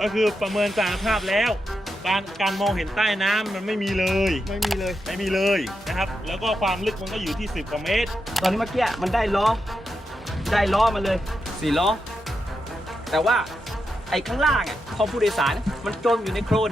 ก็คือประเมินสถานภาพแล้ว การการมองเห็นใต้น้ำมันไม่มีเลย ไม่มีเลย ไม่มีเลยนะครับ แล้วก็ความลึกมันก็อยู่ที่ 10กว่าเมตร ตอนนี้เมื่อกี้มันได้ล้อ ได้ล้อมาเลยสี่ล้อ แต่ว่าไอ้ข้างล่างอะห้องผู้โดยสารมันจมอยู่ในโคลน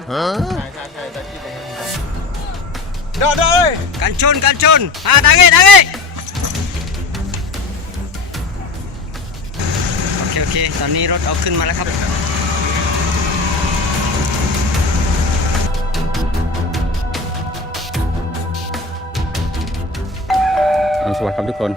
กันชนกันชนอ่าดังเอ้ดังเอ้โอเคโอเค ตอนนี้รถเอาขึ้นมาแล้วครับ อสวัสดิ์ครับทุกคน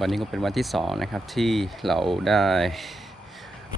วันนี้ก็เป็นวันที่สองนะครับที่เราได้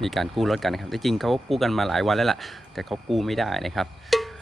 มีการกู้รถกันนะครับที่จริงเขาก็กู้กันมาหลายวันแล้วล่ะ แต่เขากู้ไม่ได้นะครับ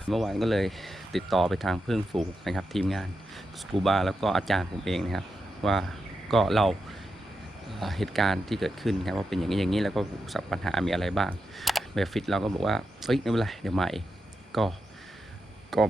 เมื่อวานก็เลยติดต่อไปทางเพื่อนฝูงนะครับ ทีมงานสกูบาแล้วก็อาจารย์ผมเองนะครับ ว่าก็เราเหตุการณ์ที่เกิดขึ้นนะครับว่าเป็นอย่างนี้อย่างนี้แล้วก็สักปัญหามีอะไรบ้างแบฟิตเราก็บอกว่าเอ้ยไม่เป็นไรเดี๋ยวมาเองก็ก็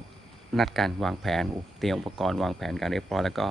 นัดกันวางแผนเตรียมอุปกรณ์วางแผนการเรียบร้อยแล้วก็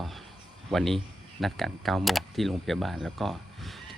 วันนี้นัดกัน9โมงที่โรงพยาบาลแล้วก็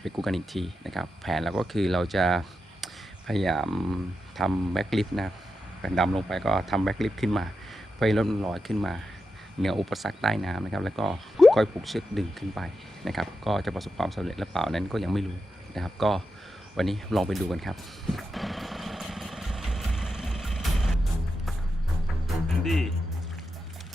ไปกู้กันอีกทีนะครับ แผนเราก็คือเราจะพยายามทำแบ็กลิฟต์นะครับแผ่นดำลงไปก็ทำแบ็กลิฟต์ขึ้นมาเพื่อให้รถมันลอยขึ้นมาเหนืออุปสรรคใต้น้ำนะครับ แล้วก็ค่อยผูกเชือกดึงขึ้นไปนะครับ ก็จะประสบความสำเร็จหรือเปล่านั้นก็ยังไม่รู้นะครับ ก็วันนี้ลองไปดูกันครับดี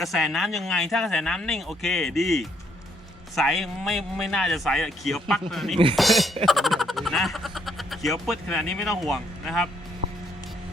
กระแสน้ำยังไง ถ้ากระแสน้ำนิ่งโอเคดี ใสไม่ไม่น่าจะใสอะเขียวปักขนาดนี้ นะ เขียวปึ๊ดขนาดนี้ไม่ต้องห่วงนะครับ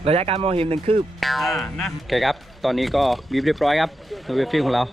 ระยะการมองเห็นหนึ่งคืบ อ่านะโอเคครับ ตอนนี้ก็บีบเรียบร้อยครับเวฟิลของเรา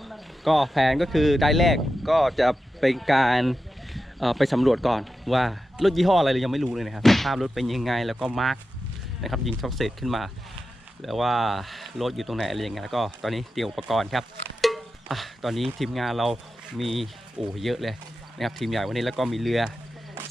ก็แผนก็คือได้แรกก็จะเป็นการเอ่อไปสำรวจก่อนว่ารถยี่ห้ออะไรเรายังไม่รู้เลยนะครับสภาพรถเป็นยังไงแล้วก็มาร์กนะครับยิงช็อคเซตขึ้นมา แล้วว่ารถอยู่ตรงไหนอะไรยังไงแล้วก็ตอนนี้เตรียมอุปกรณ์ครับอะตอนนี้ทีมงานเรามีโอ้เยอะเลยนะครับทีมใหญ่วันนี้แล้วก็มีเรือ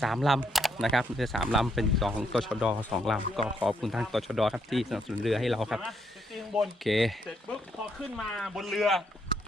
สามลำนะครับเรือสามลำเป็นของตชดสองลำก็ขอบคุณทางตชดครับที่สนับสนุนเรือให้เราครับนะตีข้างบนโอเคเสร็จปุ๊บพอขึ้นมาบนเรือ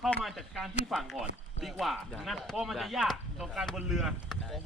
เข้ามาจัดการที่ฝั่งก่อน ดีกว่านะเพราะมันจะยากต่อการบนเรือ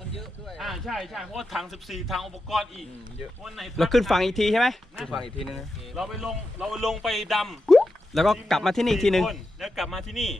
มันเยอะด้วยอ่าใช่ใช่เพราะว่าถัง 14ถังอุปกรณ์อีกวันไหนพักเราขึ้นฝั่งอีกทีใช่ไหมนะฟังอีกทีนึงนะเราไปลงเราลงไปดำแล้วก็กลับมาที่นี่อีกทีหนึ่งคแล้วกลับมาที่นี่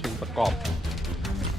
ชุดประกอบ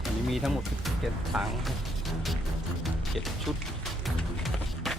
อันนี้มีทั้งหมด17ถัง7ชุด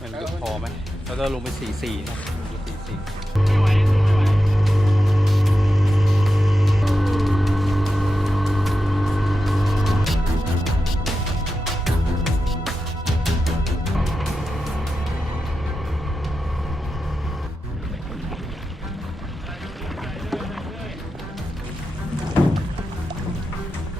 มันจะพอไหมเราจะลงไป 4 4นะลงไป4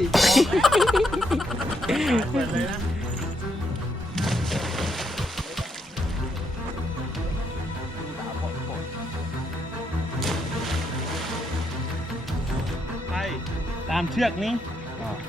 เลยเลยเปิดเลยนะไปตามเชือกนี้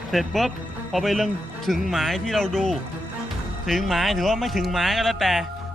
เสร็จปุ๊บพอไปลงถึงหมายที่เราดู ถึงหมายถือว่าไม่ถึงหมายก็แล้วแต่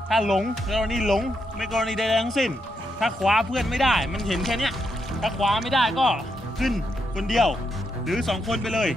ถ้าหลงกรณีหลงไม่กรณีใดๆทั้งสิ้น ถ้าคว้าเพื่อนไม่ได้ มันเห็นแค่เนี้ยถ้าคว้าไม่ได้ก็ขึ้นคนเดียว หรือสองคนไปเลย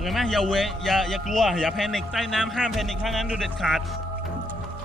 เห็นไหมอย่าเวอย่าอย่ากลัว อย่าแพนิคใต้น้ำห้ามแพนิคเท่านั้นดูเด็ดขาด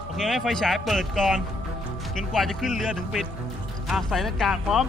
โอเคไหมไฟฉายเปิดก่อน จนกว่าจะขึ้นเรือถึงปิดอะใส่หน้ากากพร้อม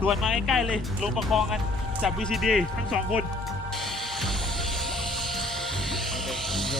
ตรวจมาใกล้ๆเลยลงประคองกันจับ VCD ทั้งสองคน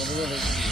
ขึ้น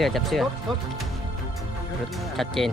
สื้อจับเสื้อ ชัดเจน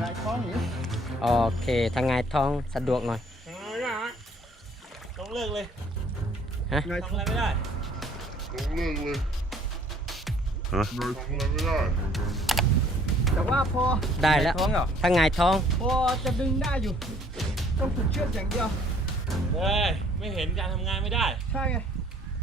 โอเคทางไงายท้องสะดวกหน่อยทำอะไรไม่ได้ฮะต้องเลิกเลยฮะทำอะไรไม่ได้ แต่ว่าพอได้แล้วท้องเหรอทางไงายท้อง พอจะดึงได้อยู่ ต้องผูกเชือกอย่างเดียวเฮ้ยไม่เห็นการทำงานไม่ได้ ใช่ไง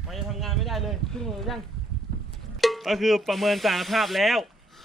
มันจะทำงานไม่ได้เลยขึ้นมือยังก็คือประเมินสถานภาพแล้ว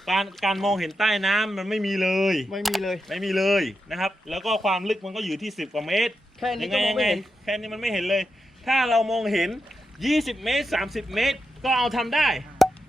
การการมองเห็นใต้น้ำมันไม่มีเลย ไม่มีเลย ไม่มีเลยนะครับ แล้วก็ความลึกมันก็อยู่ที่ 10 กว่าเมตรแค่นี้ยังก็ไงมองยังไม่ไงเห็น แค่นี้มันไม่เห็นเลย ถ้าเรามองเห็น 20 เมตร 30 เมตร ก็เอาทำได้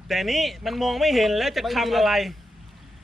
แต่นี้มันมองไม่เห็นแล้วจะทำอะไร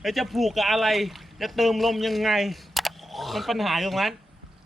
แล้วจะผูกกับอะไร จะเติมลมยังไง มันปัญหาอยู่ตรงนั้น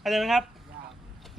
เข้าใจไหมครับ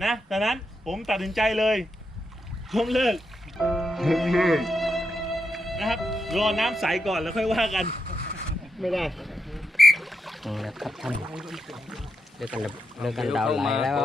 นะดังนั้นผมตัดสินใจเลยผมเลิกผมเลิก นะครับ รอน้ำใสก่อนแล้วค่อยว่ากัน ไม่ได้แล้วครับท่านเลิกกันแล้วเลิกกันดาวไหลแล้ว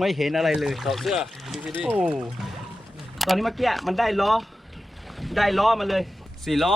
ไม่เห็นอะไรเลยถอดเสื้อโอ้ตอนนี้เมื่อกี้มันได้ล้อ ได้ล้อมาเลยสี่ล้อ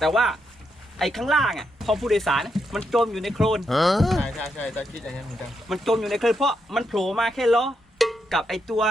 แต่ว่าไอ้ข้างล่างอะห้องผู้โดยสารมันจมอยู่ในโคลนใช่ใช่ใช่ตาคิดอย่างนั้นเหมือนกันมันจมอยู่ในโคลนเพราะมันโผล่มาแค่ล้อ กับไอ้ตัว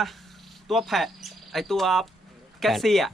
ตัวแผะ ไอ้ตัวแกสซี่อะ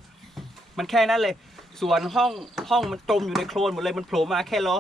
มันแค่นั้นเลย ส่วนห้องห้องมันจมอยู่ในโคลนหมดเลยมันโผล่มาแค่ล้อ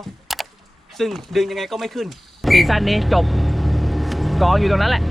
ซึ่งดึงยังไงก็ไม่ขึ้นซีซั่นนี้จบกองอยู่ตรงนั้นแหละ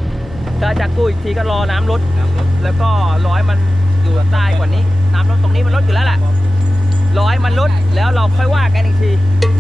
ถ้าจะกู้อีกทีก็รอน้ำลดแล้วก็ร้อยมันอยู่ใต้กว่านี้ น้ำลดตรงนี้มันลดอยู่แล้วแหละร้อยมันลดแล้วเราค่อยว่ากันอีกที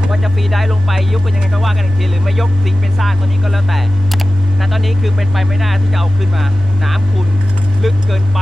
ว่าจะฟรีได้ลงไปยกเป็นยังไงก็ว่ากันอีกที หรือไม่ยกสิ่งเป็นซากตัวนี้ก็แล้วแต่ณตอนนี้คือเป็นไปไม่ได้ที่จะเอาขึ้นมา น้ำขุ่น ลึกเกินไป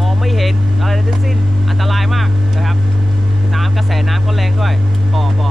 มองไม่เห็นอะไรทั้งสิ้นอันตรายมากนะครับ น้ำกระแสน้ำก็แรงด้วยพอพอ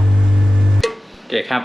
โอเคครับ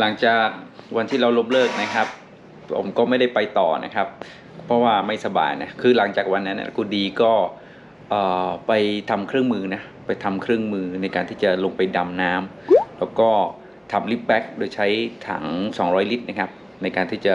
หลังจากวันที่เราลบเลิกนะครับ ผมก็ไม่ได้ไปต่อนะครับ เพราะว่าไม่สบายนะคือหลังจากวันนั้นนะกูดีก็ไปทำเครื่องมือนะไปทำเครื่องมือในการที่จะลงไปดำน้ำแล้วก็ทำลิฟต์แบ็กโดยใช้ถัง 200 ลิตรนะครับ ในการที่จะ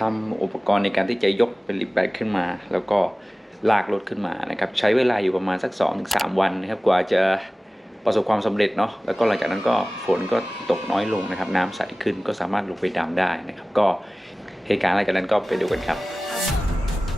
ทำอุปกรณ์ในการที่จะยกเป็นลิฟต์แบ็กขึ้นมา แล้วก็ลากรถขึ้นมานะครับใช้เวลาอยู่ประมาณสัก 2-3 วันนะครับกว่าจะประสบความสำเร็จเนาะแล้วก็หลังจากนั้นก็ฝนก็ตกน้อยลงนะครับ น้ำใสขึ้นก็สามารถลงไปดำได้นะครับ ก็เหตุการณ์หลังจากนั้นก็ไปดูกันครับ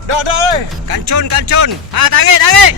เด้อเด้อกันชนกันชนอ่าทางนี้ทางนี้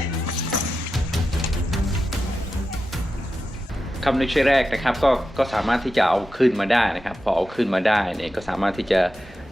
คำนึกช่วยแรกนะครับก็ก็สามารถที่จะเอาขึ้นมาได้นะครับ พอเอาขึ้นมาได้เนี่ยก็สามารถที่จะ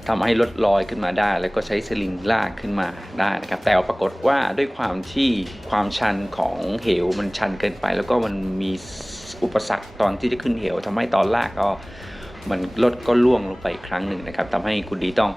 ทำให้รถลอยขึ้นมาได้ แล้วก็ใช้สลิงลากขึ้นมาได้นะครับ แต่ปรากฏว่าด้วยความที่ความชันของเหวมันชันเกินไป แล้วก็มันมีอุปสรรคตอนที่จะขึ้นเหวทำให้ตอนลากก็มันรถก็ล่วงลงไปอีกครั้งหนึ่งนะครับทำให้คุณดีต้อง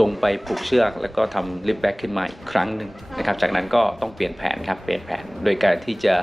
ลงไปผูกเชือก แล้วก็ทำลิฟต์แบ็กขึ้นมาอีกครั้งหนึ่งนะครับ จากนั้นก็ต้องเปลี่ยนแผนครับ เปลี่ยนแผน โดยการที่จะ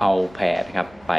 เอาแพนะครับไป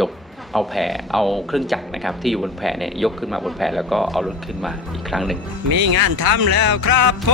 ยก เอาแพเอาเครื่องจักรนะครับที่อยู่บนแพเนี่ยยกขึ้นมาบนแพแล้วก็เอารถขึ้นมาอีกครั้งหนึ่ง มีงานทำแล้วครับผ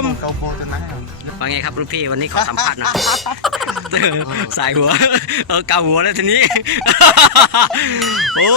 มเกาโปตัวนั้นครับว่าไงครับลูกพี่วันนี้ขอสัมภาษณ์หน่อยเออสายหัวเออเกาหัวแล้วทีนี้โอ้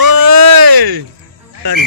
ยเกิน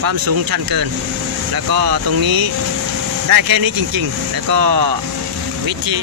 ความสูงชันเกิน แล้วก็ตรงนี้ได้แค่นี้จริง ๆ แล้วก็วิธี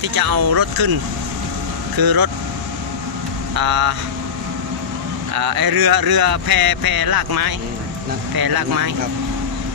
ที่จะเอารถขึ้น คือรถอ่า อ่าไอเรือเรือแพแพลากไม้แพลากไม้ ครับ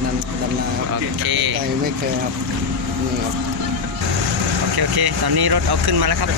นั่นดำนาครับโอเคใจไม่เคยครับนี่ครับโอเคโอเค ตอนนี้รถเอาขึ้นมาแล้วครับ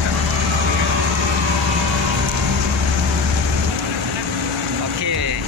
โอเค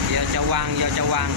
เดี๋ยวจะวางเดี๋ยวจะวาง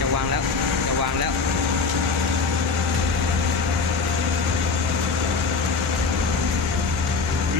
จะวางแล้ว จะวางแล้ว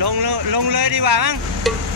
ลงเลยลงเลยดีกว่ามั้งล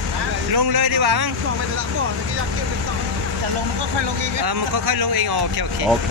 งเลยดีกว่ามั้งส่งไปแต่ละบ่อตะกี้อยากเก็บเป็นสองจะลงมันก็ค่อยลงเองเออมันก็ค่อยลงเองโอเคโอเคโอเค